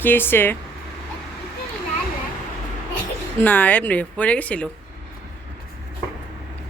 কি হয়েছে না, এমনি, পড়ে গেছিল।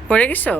পড়ে গেছো?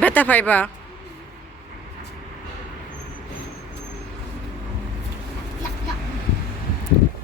ব্যথা পাইবা?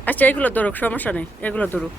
আচ্ছা এগুলো দৌড়ুক সমস্যা নেই, এগুলো ধরুক।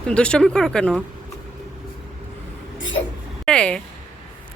তুমি দুষ্টমি করো কেন?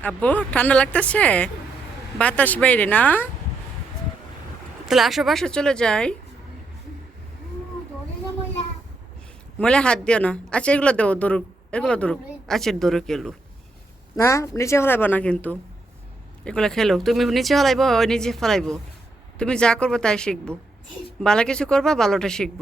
আব্বু, ঠান্ডা লাগতেছে? বাতাস বাইরে না? তাহলে বাসা চলে যাই। মলে হাত দিও না। আচ্ছা এগুলো দেবো দরুক, এগুলো দরুক। আচ্ছা দৌড়ুক এলো। না, নিচে হলাইবা না কিন্তু। এগুলো খেলো। তুমি নিচে হলাইব ওই নিচে ফেলাইব। তুমি যা করব তাই শিখব। ভালো কিছু করবা, ভালোটা শিখব।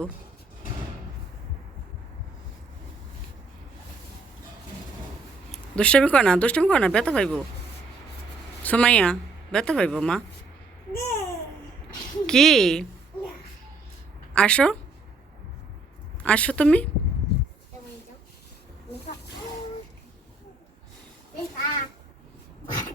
দুষ্টামি কর না, দুষ্টামি কর না, ব্যথা পাইব। সোমাইয়া, ব্যথা পাইব, মা। কি? আসো। আসো তুমি।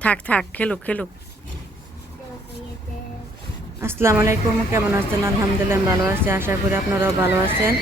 থাক থাক, খেলুক খেলুক। আসসালামু আলাইকুম, কেমন আছেন? আলহামদুলিল্লাহ, ভালো আছি, আশা করি আপনারাও ভালো আছেন।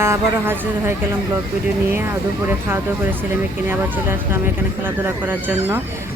আবারও হাজির হয়ে গেলাম ব্লগ ভিডিও নিয়ে। দুপুরে খাওয়া দাওয়া করে ছেলে আবার চলে আসলাম এখানে খেলাধুলা করার জন্য।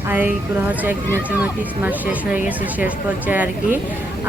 আর এইগুলো হচ্ছে একদিনের জন্য ক্রিসমাস শেষ হয়ে গেছে, শেষ পর্যায়ে আর কি।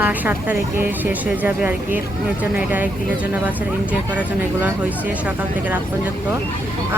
আর সাত তারিখে শেষ হয়ে যাবে আর কি। এর জন্য এটা একদিনের জন্য বাচ্চারা এনজয় করার জন্য এগুলো হয়েছে সকাল থেকে রাত পর্যন্ত।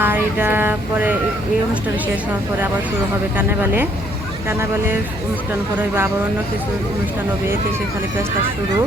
আর এটা পরে এই অনুষ্ঠান শেষ হওয়ার পরে আবার শুরু হবে কানেবালে কানাবালের অনুষ্ঠান করে বা আবার অন্য কিছু অনুষ্ঠান হবে, এতে সে খালি ফেস্তা শুরু।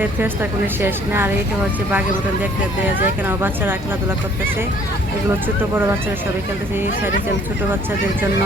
এই ফেস্তা কোনো শেষ না। আর এটা হচ্ছে বাঘের মতন দেখতে যায়। এখানে বাচ্চারা খেলাধুলা করতেছে। এগুলো ছোট বড় বাচ্চারা সবাই খেলতেছে। এই সাইডে খেল ছোটো বাচ্চাদের জন্য।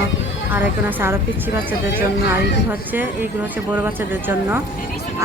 আর এখন আছে আরও পিচ্ছি বাচ্চাদের জন্য। আর এগুলো হচ্ছে এইগুলো হচ্ছে বড় বাচ্চাদের জন্য।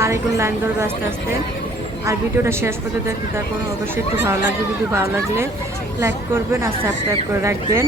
আর এগুলো লাইন ধরবে আস্তে আস্তে। আর ভিডিওটা শেষ পর্যন্ত দেখতে থাকুন। অবশ্যই একটু ভালো লাগবে। ভিডিও ভালো লাগলে লাইক করবেন আর সাবস্ক্রাইব করে রাখবেন।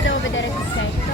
che devo vedere il cassetto.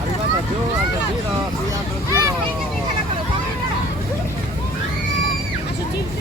Arrivata giù, altro giro, qui altro giro.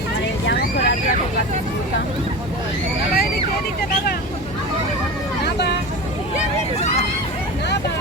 Ma ne vediamo ancora la tua battuta. Naba, richiedite Naba. Naba. Naba.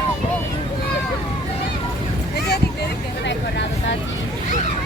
Richiedite, richiedite. Dai Corrado, dati.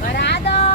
Dorado!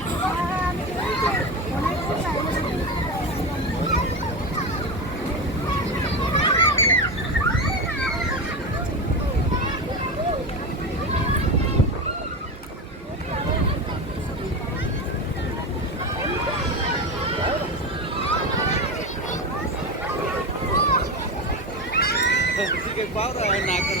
ಸಾವಿರ ನಾಲ್ಕು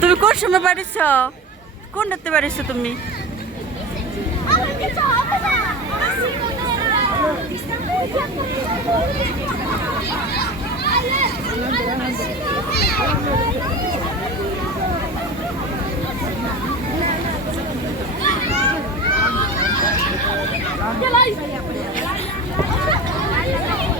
তুমি কোন সময় বাড়িছ? কোন রাতে বাড়িছ তুমি?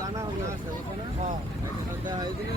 জানা হলো আছে ওখানে হ্যাঁ এই দিনে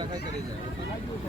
রাখাই করে যায়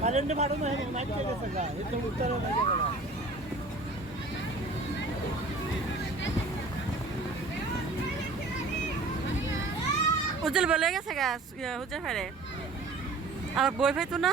কারেন্ট ভাড়া না হয় মাইক থেকে সগা এই উত্তর মাইক করা উজ্জ্বল বলে গেছে গাছ উজ্জ্বল ফেরে আর বই ফাইতো না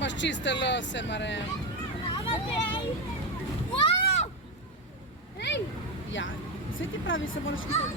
Mas čiste lose, Marem. Senti pra mim, você mora no escritório.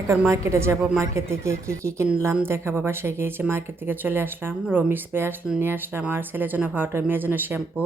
এখন মার্কেটে যাব মার্কেট থেকে কি কি কিনলাম দেখাবো বাসায় গিয়েছি মার্কেট থেকে চলে আসলাম, রমি স্প্রে আসলাম নিয়ে আসলাম, আর ছেলের জন্য পাউডার মেয়ের জন্য শ্যাম্পু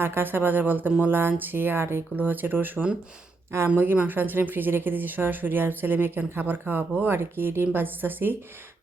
আর কাঁচা বাজার বলতে মূলা আনছি, আর এগুলো হচ্ছে রসুন, আর মুরগি মাংস আনছিলাম ফ্রিজে রেখে দিয়েছি সরাসরি, আর ছেলে মেয়েকে এখন খাবার খাওয়াবো, আর কি ডিম বাজতেছি,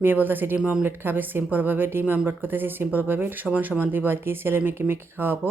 মেয়ে বলতেছি ডিম অমলেট খাবে সিম্পলভাবে ডিম অমলেট করতেছি সিম্পলভাবে সমান সমান দিব, আর কি ছেলে মেয়েকে মেয়েকে খাওয়াবো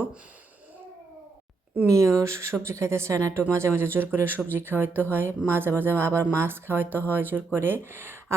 মেয়েও সবজি খাইতে চায় না, একটু মাঝে মাঝে জোর করে সবজি খাওয়াইতে হয়, মাঝে মাঝে আবার মাছ খাওয়াইতে হয় জোর করে।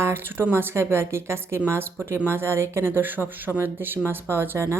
আর ছোটো মাছ খাইবে আর কি কাসকি মাছ, পুঁটি মাছ, আর এখানে তো সব সময় দেশি মাছ পাওয়া যায় না।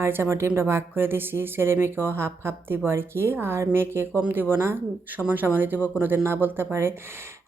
আর যে আমার ডিমটা ভাগ করে দিছি, ছেলে মেয়েকেও হাফ হাফ দিব আর কি। আর মেয়েকে কম দিব না, সমান সমান দিব কোনো দিন না বলতে পারে।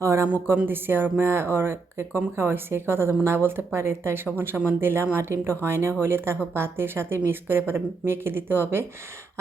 ওর আমু কম দিছি আর ওরকে কম খাওয়াইছে, এই কথা না বলতে পারে, তাই সমান সমান দিলাম। আর ডিমটা হয় না, হইলে তারপর ভাতের সাথে মিক্স করে পরে মেয়েকে দিতে হবে।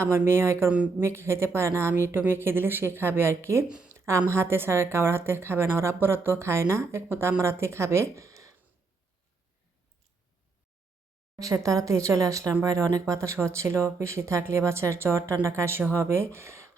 আমার মেয়ে হয় কারণ মেয়েকে খেতে পারে না, আমি একটু মেয়েকে দিলে সে খাবে আর কি। আম হাতে ছাড়া কারোর হাতে খাবে না, ওর আব্বরা তো খায় না একমতো আমার হাতে খাবে। সে তাড়াতাড়ি চলে আসলাম। বাইরে অনেক বাতাস হচ্ছিল। বেশি থাকলে বাচ্চার জ্বর, ঠান্ডা, কাশি হবে।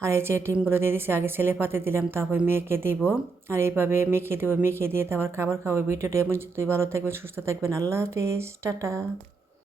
আর এই যে ডিমগুলো দিয়ে দিছি, আগে ছেলে পাতে দিলাম, তারপর মেয়েকে দিব। আর এইভাবে মেখে দিব, মেখে দিয়ে তারপর খাবার খাব। ভিডিওটা এবং তুই ভালো থাকবেন, সুস্থ থাকবেন। আল্লাহ হাফিজ। টাটা।